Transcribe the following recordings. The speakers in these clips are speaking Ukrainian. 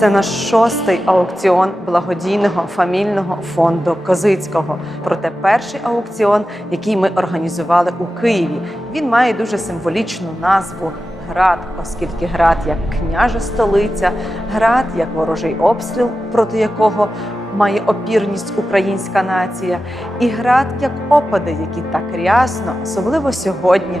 Це наш шостий аукціон благодійного фамільного фонду Козицького. Проте перший аукціон, який ми організували у Києві, він має дуже символічну назву. Град, оскільки град як княжа столиця, град як ворожий обстріл, проти якого має опірність українська нація, і град як опади, які так рясно, особливо сьогодні,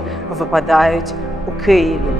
випадають у Києві.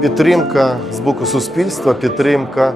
Підтримка з боку суспільства, підтримка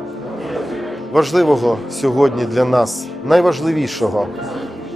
важливого сьогодні для нас, найважливішого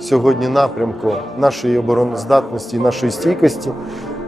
сьогодні напрямку нашої обороноздатності і нашої стійкості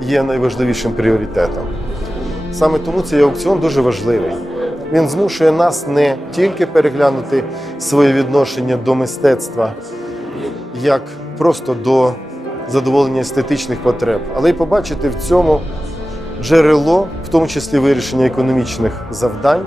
є найважливішим пріоритетом. Саме тому цей аукціон дуже важливий. Він змушує нас не тільки переглянути своє відношення до мистецтва як просто до задоволення естетичних потреб, але й побачити в цьому джерело, тому числі вирішення економічних завдань,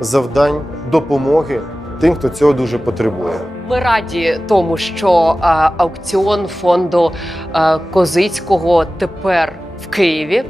завдань допомоги тим, хто цього дуже потребує. Ми раді тому, що аукціон фонду Козицького тепер в Києві.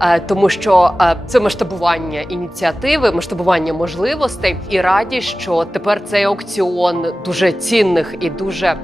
Е, Тому що е, це масштабування ініціативи, масштабування можливостей, і раді, що тепер цей аукціон дуже цінних і дуже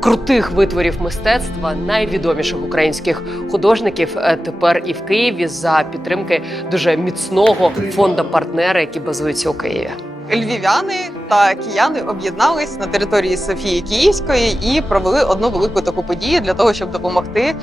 крутих витворів мистецтва найвідоміших українських художників е, тепер і в Києві за підтримки дуже міцного фонду партнера, які базуються у Києві. львів'яни та кияни об'єднались на території Софії Київської і провели одну велику таку подію для того, щоб допомогти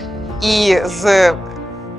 і з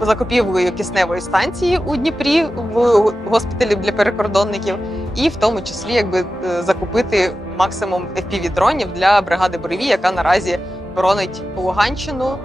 закупівлею кисневої станції у Дніпрі в госпіталі для перекордонників, і в тому числі якби е, закупити максимум FPV-дронів для бригади Борові, яка наразі боронить Луганщину.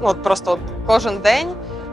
Ну, от просто кожен день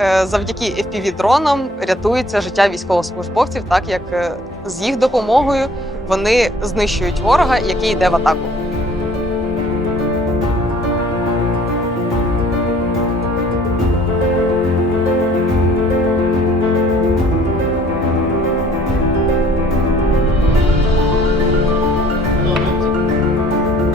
е, завдяки FPV-дронам рятується життя військовослужбовців, так як е, з їх допомогою вони знищують ворога, який йде в атаку.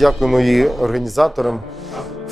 Дякуємо і організаторам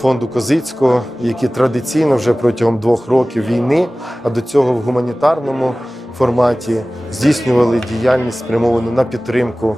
фонду Козицького, які традиційно вже протягом двох років війни, а до цього в гуманітарному форматі здійснювали діяльність спрямовану на підтримку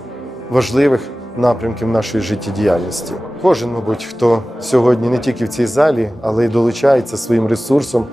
важливих напрямків нашої життєдіяльності. Кожен, мабуть, хто сьогодні не тільки в цій залі, але й долучається своїм ресурсом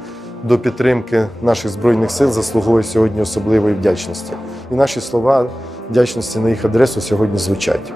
до підтримки наших збройних сил, заслуговує сьогодні особливої вдячності. І наші слова вдячності на їх адресу сьогодні звучать.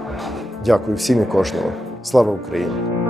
Дякую всім і кожному. Слава Україні!